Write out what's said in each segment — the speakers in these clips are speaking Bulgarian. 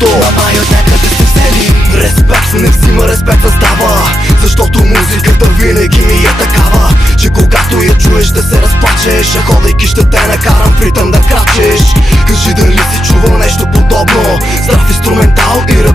познатото Ама и от някъде сте взели. Респект не взима, респект става Защото музиката винаги ми е такава Че когато я чуеш да се разплачеш А ходейки ще те накарам в ритъм да крачеш. Кажи дали си чувал нещо подобно. Здрав инструментал и рапиране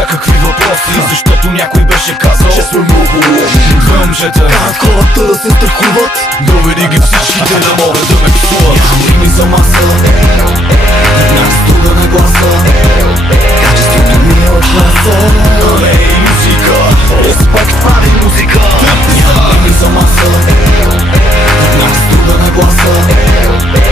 всякакви въпроси? Защото някой беше казал, че сме много Две момчета Карат хората да се страхуват? Доведи ги всичките да могат да ме псуват. Рими за маса. Една студа на гласа. Качеството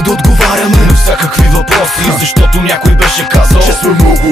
Тук сме да отговаряме на всякакви въпроси Защото някой беше казал, че сме много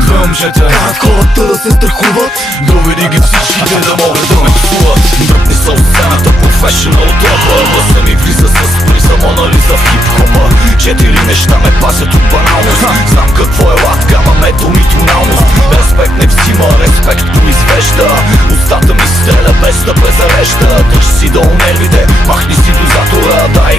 Две момчета Карат хората да се страхуват? Доведи ги всичките да могат да ме псуват Дръпни са от сцената, професионал тропа Гласа ми влиза с приза, Монализа в хип-хопа Четири неща ме пасят от баналност. Знам какво е латка, ама метал ми тоналност Респект не взима, респект произвежда. Устата ми стреля без да презарежда. Държи си долу нервите, махни си дозатора. Дай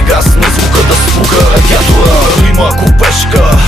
газ на звука да спука радиатора. Рима купешка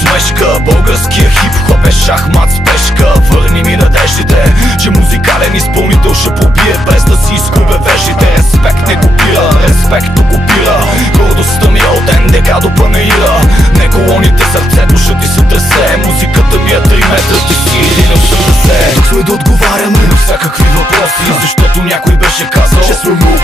Смешка, българския хип-хоп е шахмат с пешка Върни ми надеждите, че музикален изпълнител ще побие Без да си изгубя вежите Респект не копира, респект окупира. Гордостта ми е от НДК до Панаира. Не колоните, сърцето ще ти се тресе. Музиката ми е 3 метра, ти си или на 80 Тук сме да отговаряме на всякакви въпроси Защото някой беше казал, че сме много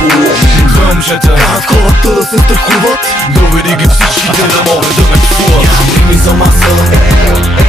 Две момчета. Карат хората да се страхуват Доведи ги всичките да могат да ме псуват Рими за маса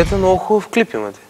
Момчета много хубав клип имате.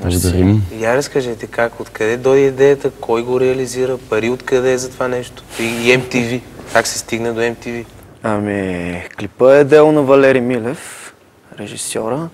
Благодарим. Я разкажете как, откъде дойде идеята, кой го реализира, пари откъде е за това нещо и MTV. Как се стигна до MTV? Ами, клипа е дело на Валери Милев, режисьора.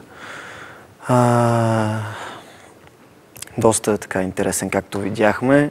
А, доста е така интересен, както видяхме.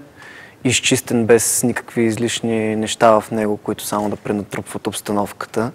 Изчистен без никакви излишни неща в него, които само да пренатрупват обстановката.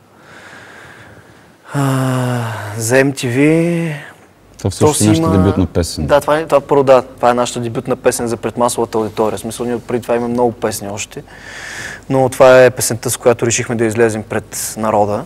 А, за MTV... Това всъщност е нашата дебютна песен. Да, това е, това, първо, да, това е нашата дебютна песен за предмасовата аудитория. В смисъл, ние преди това имаме много песни още. Но това е песента, с която решихме да излезем пред народа.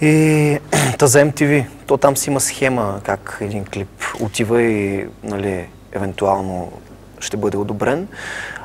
И та за MTV, то там си има схема как един клип отива и нали, евентуално ще бъде одобрен.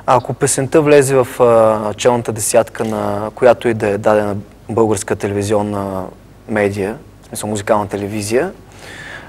А ако песента влезе в а, челната десятка, на която и да е дадена българска телевизионна медия, в смисъл музикална телевизия,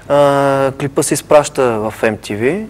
а, клипа се изпраща в MTV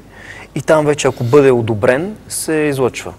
и там вече, ако бъде одобрен, се излъчва.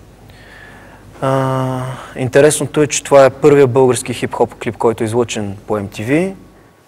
А, интересното е, че това е първият български хип-хоп клип, който е излъчен по MTV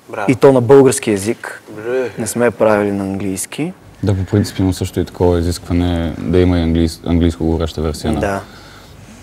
Браво. и то на български язик. Добре. Не сме правили на английски. Да, по принцип има също и такова изискване да има и английс, английско говореща версия на, Да.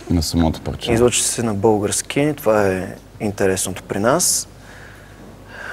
на самото парче. Излъчва се на български. Това е интересното при нас.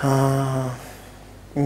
А,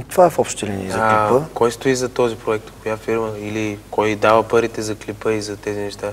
това е в общи линии за А, клипа. кой стои за този проект? Коя фирма? Или кой дава парите за клипа и за тези неща?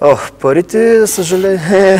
Ох, парите, за съжаление...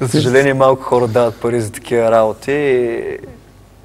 за съжаление малко хора дават пари за такива работи и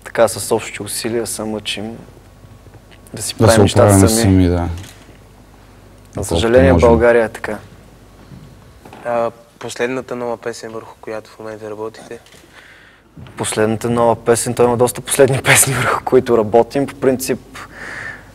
така с общи усилия се мъчим да си да се правим нещата сами. сами, да. За съжаление можем. България е така. А, последната нова песен, върху която в момента работите? Последната нова песен, той има доста последни песни, върху които работим. По принцип,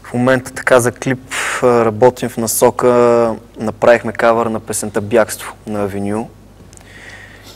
в момента така за клип работим в насока, направихме кавър на песента Бягство на Авеню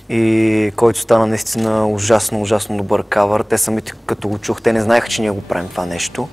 и който стана наистина ужасно, ужасно добър кавър. Те самите като го чух, те не знаеха, че ние го правим това нещо.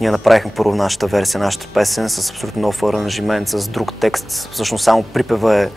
Ние направихме първо нашата версия, нашата песен с абсолютно нов аранжимент, с друг текст. Всъщност само припева е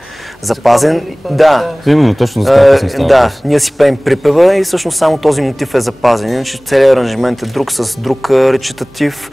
запазен. Да, Именно точно за тази е, песен става да, въпрос. ние си пеем припева и всъщност само този мотив е запазен. Иначе целият аранжимент е друг с друг речитатив.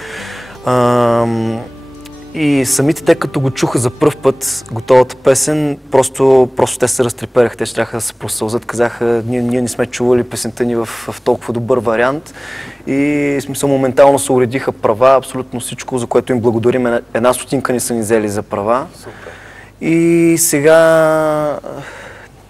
Ам, и самите те, като го чуха за първ път, готовата песен, просто, просто те се разтрепераха, те ще да се просълзат, казаха, ние, ние не сме чували песента ни в, в толкова добър вариант. И в смисъл моментално се уредиха права, абсолютно всичко, за което им благодарим. Една, стотинка ни са ни взели за права. Супер. И сега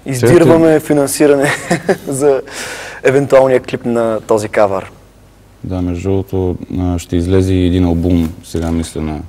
издирваме финансиране за евентуалния клип на този кавър. Да, между другото ще излезе и един албум, сега мисля, на,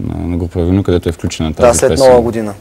на, на група Авеню, където е включена тази Да, след песен. нова година.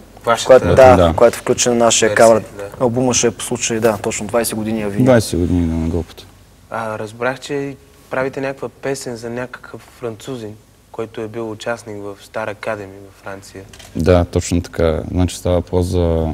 Която, да, да. която е включена на нашия кавър. да. Албума ще е по случай, да, точно 20 години Авиня. 20 години да, на групата. А, разбрах, че правите някаква песен за някакъв французин, който е бил участник в Стар Академи във Франция. Да, точно така. Значи става въпрос за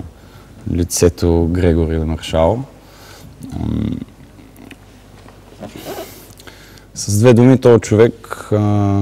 лицето Грегори Маршал. С две думи, този човек, а,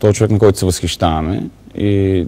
този човек, на който се възхищаваме и,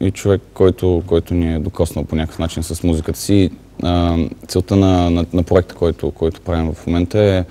и човек, който, който ни е докоснал по някакъв начин с музиката си. А, целта на, на, на проекта, който, който правим в момента е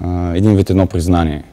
а, един вид едно признание.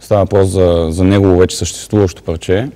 Става въпрос за, за негово вече съществуващо парче,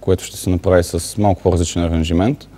което ще се направи с малко по-различен аранжимент,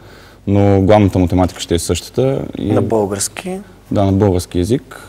но главната му тематика ще е същата. И, На български. Да, на български язик.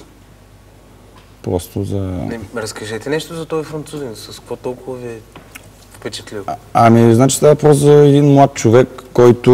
Просто за... Не, разкажете нещо за този французин, с какво толкова ви е впечатлил? Ами, значи става въпрос за един млад човек, който,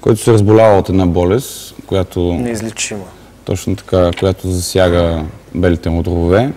който се разболява от една болест, която Неизлечима. точно така, която засяга белите му дробове,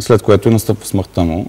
след което и настъпва смъртта му.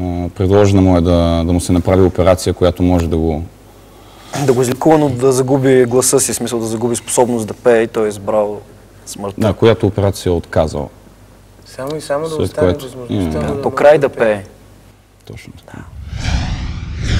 А, Предложено му е да, да му се направи операция, която може да го... Да го излекува, но да загуби гласа си, смисъл да загуби способност да пее и той е избрал смъртта. Да, която операция е отказал. Само и само да остане което- възможността да. да По край да да пее. пее. Точно така.